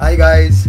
Hi guys,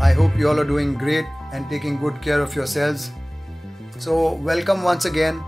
I hope you all are doing great and taking good care of yourselves. So, welcome once again.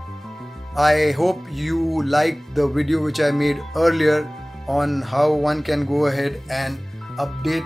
I hope you liked the video which I made earlier on how one can go ahead and update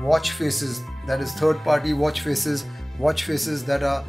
watch faces that is third party watch faces watch faces that are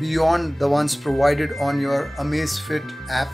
beyond the ones provided on your Amazfit app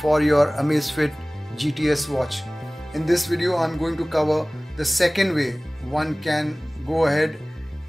for your Amazfit GTS watch. In this video I'm going to cover the second way one can go ahead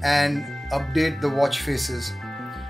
and update the watch faces.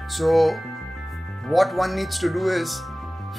So what one needs to do is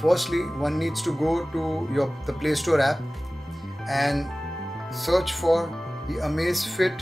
firstly one needs to go to your the Play Store app and search for the Amazfit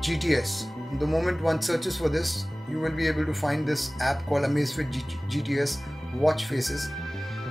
GTS. The moment one searches for this, you will be able to find this app called Amazfit GTS Watch Faces.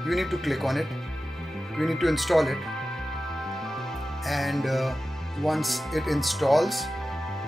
You need to click on it. You need to install it. And uh, once it installs,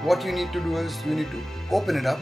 what you need to do is you need to open it up.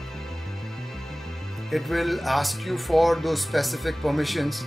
It will ask you for those specific permissions.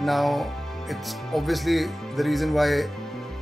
Now, it's obviously the reason why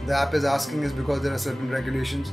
the app is asking is because there are certain regulations.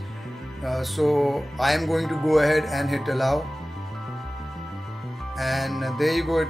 Uh, so I am going to go ahead and hit allow and there you go it,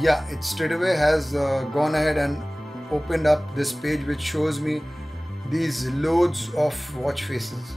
yeah it straight away has uh, gone ahead and opened up this page which shows me these loads of watch faces.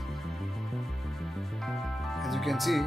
As you can see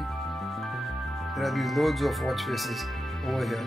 there are these loads of watch faces over here.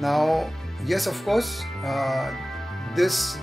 Now yes of course uh, this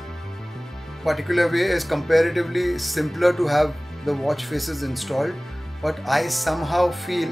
particular way is comparatively simpler to have the watch faces installed but I somehow feel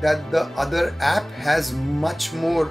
that the other app has much more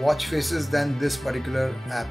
watch faces than this particular app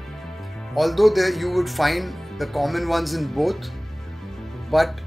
although there you would find the common ones in both but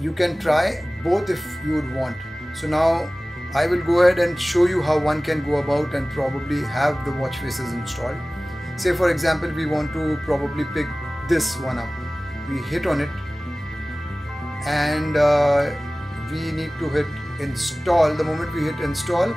you can try both if you would want. So now I will go ahead and show you how one can go about and probably have the watch faces installed. Say for example we want to probably pick this one up. We hit on it and uh, we need to hit install. The moment we hit install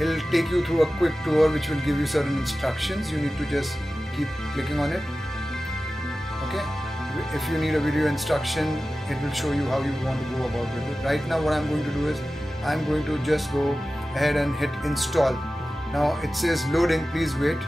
it'll take you through a quick tour which will give you certain instructions. You need to just keep clicking on it. Okay? If you need a video instruction it will show you how you want to go about with it. Right now what I'm going to do is I'm going to just go ahead and hit install. Now it says loading please wait.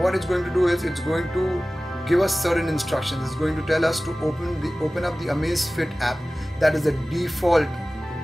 What it's going to do is it's going to give us certain instructions. It's going to tell us to open the open up the Amazfit app. That is the default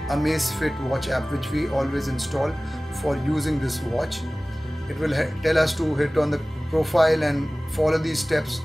Amazfit watch app which we always install for using this watch. It will tell us to hit on the profile and follow these steps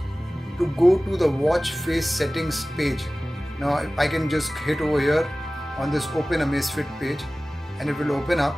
to go to the watch face settings page. Now I can just hit over here on this open Amazfit page and it will open up.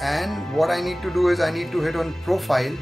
And what I need to do is I need to hit on profile.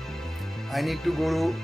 I need to go to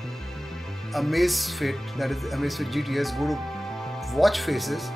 Amazfit that is Amazfit GTS go to watch faces.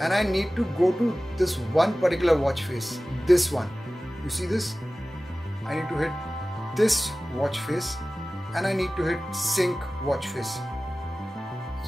And I need to go to this one particular watch face this one. You see this? I need to hit this watch face and I need to hit sync watch face.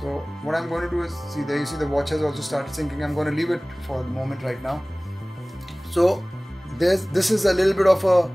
So what I'm going to do is see there you see the watch has also started syncing. I'm going to leave it for the moment right now. So there's this is a little bit of a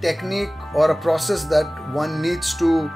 technique or a process that one needs to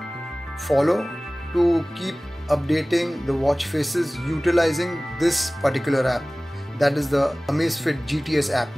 follow to keep updating the watch faces utilizing this particular app. That is the Amazfit GTS app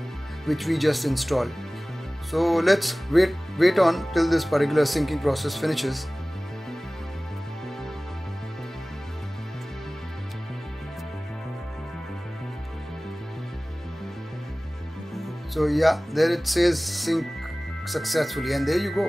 which we just installed so let's wait wait on till this particular syncing process finishes. So yeah there it says sync successfully and there you go.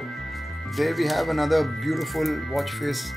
There we have another beautiful watch face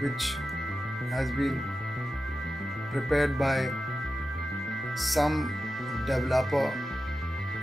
which has been prepared by some developer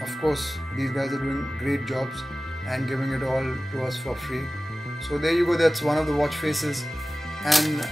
of course these guys are doing great jobs and giving it all to us for free. So there you go that's one of the watch faces. And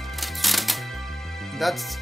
that's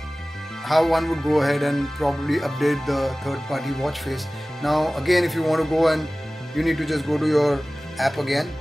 how one would go ahead and probably update the third party watch face. Now again if you want to go and you need to just go to your app again.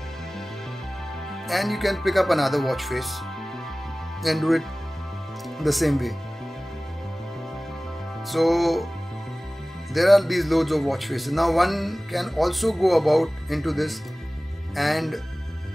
And you can pick up another watch face and do it the same way. So there are these loads of watch faces now one can also go about into this and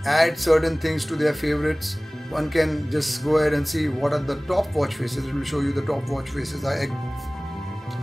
add certain things to their favorites. One can just go ahead and see what are the top watch faces it will show you the top watch faces i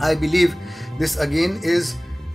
i believe this again is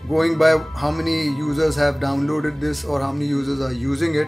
going by how many users have downloaded this or how many users are using it.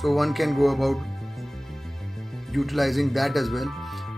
So one can go about utilizing that as well.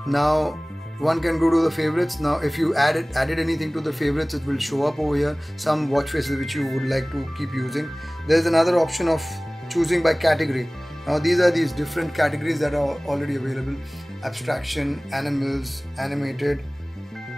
Now one can go to the favorites. Now if you added added anything to the favorites it will show up over here. Some watch faces which you would like to keep using. There's another option of choosing by category. Now these are these different categories that are already available. Abstraction animals animated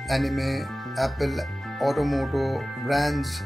anime apple automoto brands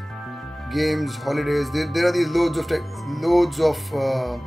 games holidays. There, there are these loads of tech, loads of uh,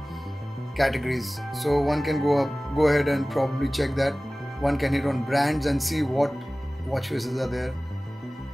categories. So one can go up go ahead and probably check that one can hit on brands and see what watch faces are there.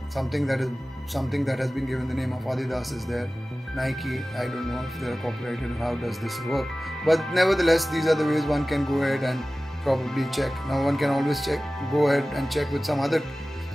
Something that is something that has been given the name of adidas is there. Nike i don't know if they're copyrighted how does this work. But nevertheless these are the ways one can go ahead and probably check. Now one can always check go ahead and check with some other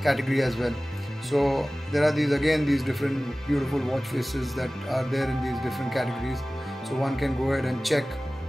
category as well. So there are these again these different beautiful watch faces that are there in these different categories. So one can go ahead and check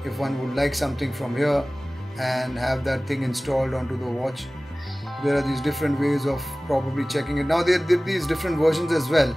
if one would like something from here and have that thing installed onto the watch. There are these different ways of probably checking it. Now there, are these different versions as well.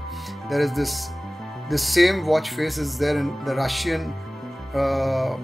There is this the same watch face is there in the russian uh,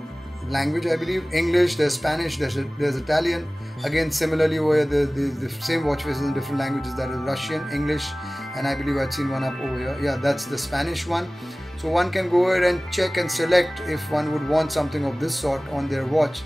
language i believe. English there's spanish there's, there's italian. Again similarly over the, the, the same watch faces in different languages. That is russian english and i believe i've seen one up over here. Yeah that's the spanish one. So one can go ahead and check and select if one would want something of this sort on their watch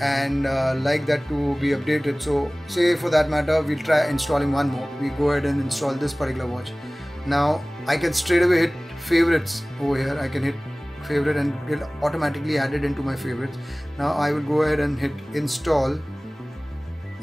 and uh, like that to be updated. So say for that matter we'll try installing one more. We go ahead and install this particular watch. Now I can straight away hit favorites over here. I can hit favorite and get automatically added into my favorites. Now I will go ahead and hit install.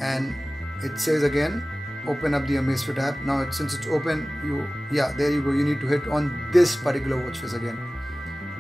And it says again open up the Amazfit app. Now since it's open you yeah there you go. You need to hit on this particular watch face again.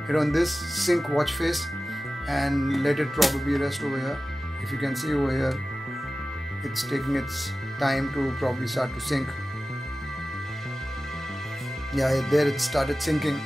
Hit on this sync watch face and let it probably rest over here. If you can see over here it's taking its time to probably start to sync. Yeah there it started syncing.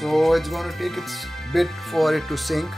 So it's going to take its bit for it to sync.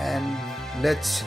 And let's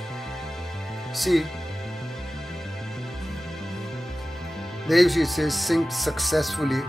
see. There you see it says synced successfully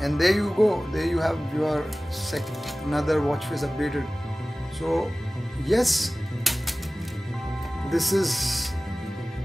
and there you go there you have your second another watch face updated. So yes this is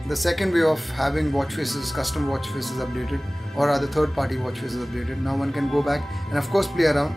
the second way of having watch faces custom watch faces updated or other third party watch faces updated. Now one can go back and of course play around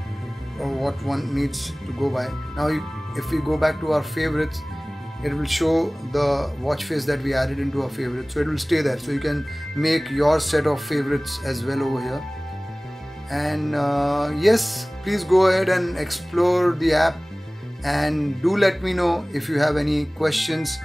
or what one needs to go by. Now if we go back to our favorites it will show the watch face that we added into our favorite so it will stay there. So you can make your set of favorites as well over here and uh, yes please go ahead and explore the app. And do let me know if you have any questions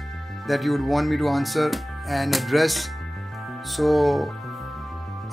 that you would want me to answer and address. So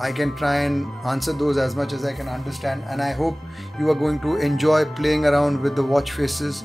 I can try and answer those as much as I can understand. And I hope you are going to enjoy playing around with the watch faces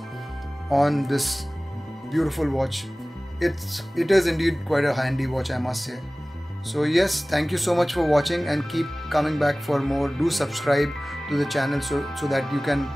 on this beautiful watch. It's it is indeed quite a handy watch I must say so yes thank you so much for watching and keep coming back for more. Do subscribe to the channel so so that you can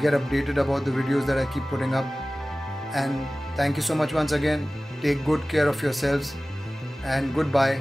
get updated about the videos that i keep putting up. And thank you so much once again. Take good care of yourselves and goodbye